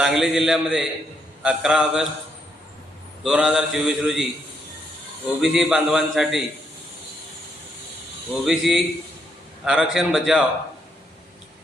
सांगली जिल्ह्यामध्ये अकरा ऑगस्ट दोन हजार चोवीस रोजी ओबीसी बांधवांसाठी ओबीसी आरक्षण बचाव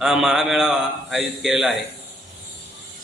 हा महामेळावा आयोजित केलेला आहे.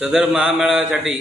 सदर महामेळाव्यासाठी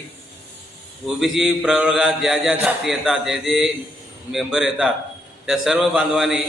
ओबीसी प्रवर्गात ज्या ज्या जाती येतात जे जे मेंबर येतात त्या सर्व बांधवांनी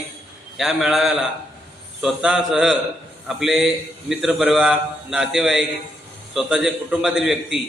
या मेळाव्याला स्वतःसह आपले मित्रपरिवार नातेवाईक स्वतःचे कुटुंबातील व्यक्ती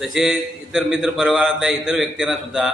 तसे इतर मित्रपरिवारातल्या इतर व्यक्तींनासुद्धा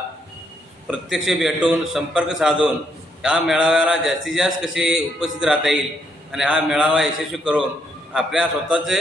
प्रत्यक्ष भेटून संपर्क साधून या मेळाव्याला जास्तीत जास्त कसे उपस्थित राहता येईल आणि हा मेळावा यशस्वी करून आपल्या स्वतःचे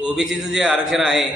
ओबीसीचं जे आरक्षण आहे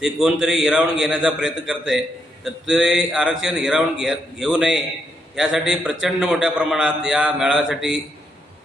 ते कोणतरी हिरावून घेण्याचा प्रयत्न करते तर ते आरक्षण हिरावून घे घेऊ नये यासाठी प्रचंड मोठ्या प्रमाणात या मेळाव्यासाठी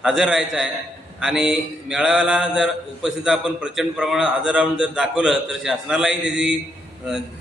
हजर राहायचं आहे. आणि मेळाव्याला जर उपस्थित आपण प्रचंड प्रमाणात हजर राहून जर दाखवलं तर शासनालाही त्याची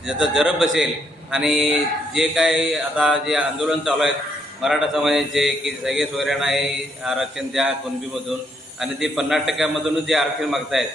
ज्याचा जरब बसेल. आणि जे काही आता जे आंदोलन चालू आहेत मराठा समाजाचे की सगळे सोयऱ्यांना हे आरक्षण द्या कुणबीमधून. आणि ते पन्नास टक्क्यामधूनच जे आरक्षण मागतायत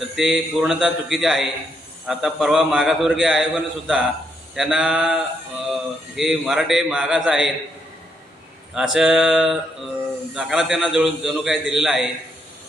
तर ते पूर्णतः चुकीचे आहे. आता परवा मागासवर्गीय आयोगानं सुद्धा त्यांना हे मराठे मागास आहेत असं दाखला त्यांना जणू जणू काही दिलेला आहे.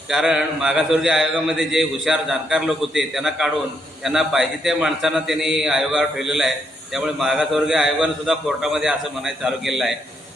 कारण मागासवर्गीय आयोगामध्ये जे हुशार जाणकार लोक होते त्यांना काढून त्यांना पाहिजे त्या माणसांना त्यांनी आयोगावर ठेवलेलं आहे. त्यामुळे मागासवर्गीय आयोगानं सुद्धा कोर्टामध्ये असं म्हणायचं चालू केलेलं आहे.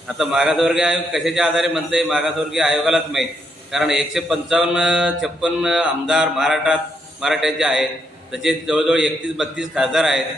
आता मागासवर्गीय आयोग कशाच्या आधारे म्हणतंय? मागासवर्गीय आयोगालाच माहीत. कारण एकशे पंचावन्न छप्पन्न आमदार महाराष्ट्रात मराठ्यांचे आहेत. तसेच जवळजवळ एकतीस बत्तीस खासदार आहेत.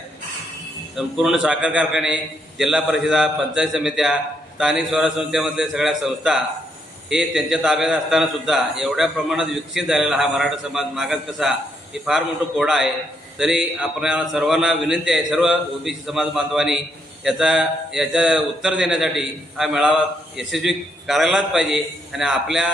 संपूर्ण साखर कारखाने जिल्हा परिषदा पंचायत समित्या स्थानिक स्वराज्य संस्थेमधल्या सगळ्या संस्था हे त्यांच्या ताब्यात असताना सुद्धा एवढ्या प्रमाणात विकसित झालेला हा मराठा समाज मागास कसा हे फार मोठं कोडा आहे. तरी आपल्याला सर्वांना विनंती आहे सर्व ओबीसी समाज बांधवांनी याचा याचं उत्तर देण्यासाठी हा मेळावा यशस्वी करायलाच पाहिजे. आणि आपल्या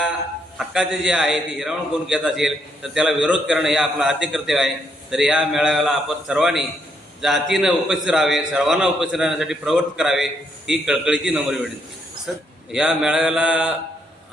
हक्काचे जे आहे ते हिरावून कोण घेत असेल तर त्याला विरोध करणं हे आपलं आद्य कर्तव्य आहे. तर या मेळाव्याला आपण सर्वांनी जातीनं उपस्थित राहावे सर्वांना उपस्थित राहण्यासाठी प्रवृत्त करावे ही कळकळीची नम्र विनंती. सर. या मेळाव्याला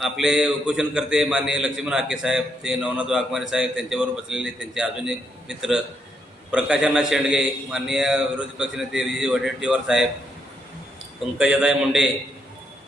आपले उपोषणकर्ते माननीय लक्ष्मण हाके साहेब ते नवनाथ वाघमारे साहेब त्यांच्याबरोबर बसलेले त्यांचे अजून एक मित्र प्रकाशांना शेंडगे माननीय विरोधी पक्षनेते विजय वडेट्टीवार साहेब पंकजाताई मुंडे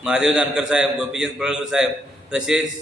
महादेव जानकर साहेब गोपीचंद पळकर साहेब तसेच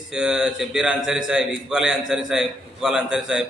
शब्बीर अन्सारी साहेब इक्बाल अन्सारी साहेब इक्बाल अन्सारी साहेब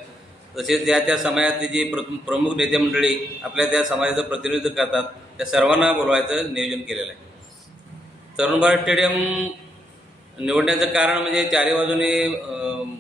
तसेच त्या त्या समाजातली जी प्र प्रमुख नेते मंडळी आपल्या त्या समाजाचं प्रतिनिधित्व करतात त्या सर्वांना बोलवायचं नियोजन केलेलं आहे. तरुण भारत स्टेडियम निवडण्याचं कारण म्हणजे चारी बाजूने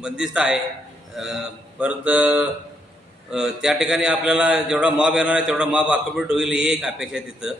बंदिस्त आहे. परत त्या ठिकाणी आपल्याला जेवढा मॉब येणार आहे तेवढा मॉब ऑक्युपेट होईल ही एक अपेक्षा तिथं.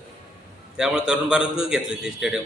त्यामुळे तरुण भारतच घेतलं ते स्टेडियम